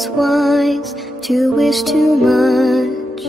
was wise to wish too much.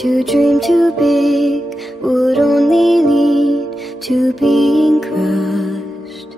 To dream too big would only lead to being crushed.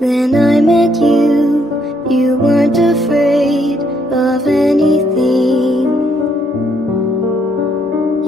Then I met you, you weren't afraid of anything.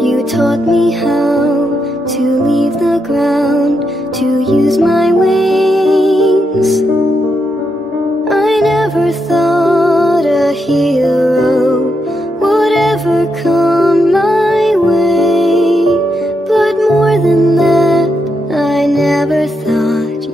You taught me how to leave the ground, to use my wings.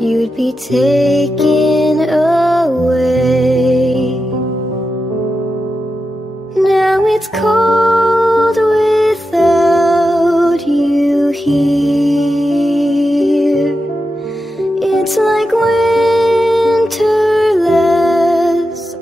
You'd be taken away. Now it's cold without you here. It's like winterless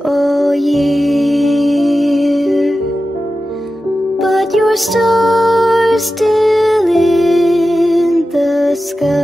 all year. But your star's still in the sky.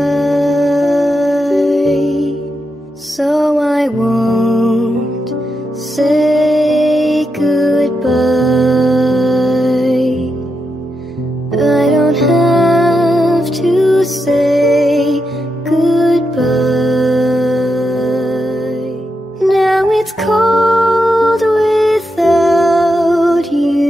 So I won't say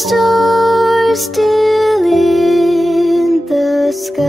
star's still in the sky.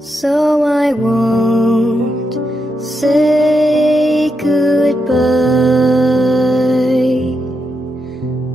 So I won't say goodbye.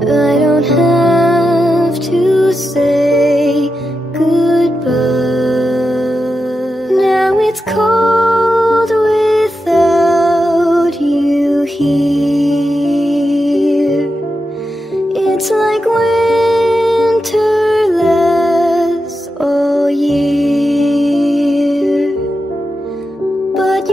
I don't have to say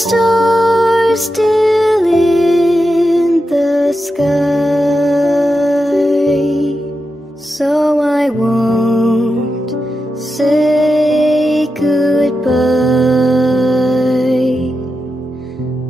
stars still in the sky, so I won't say goodbye.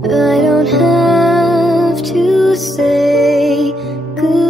I don't have to say goodbye.